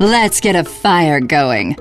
Let's get a fire going.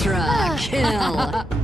Ultra kill.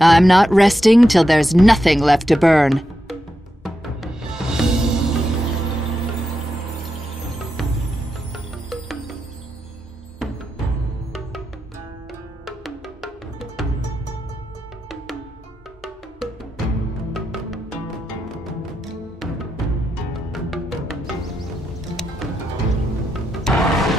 I'm not resting till there's nothing left to burn.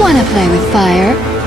Wanna play with fire?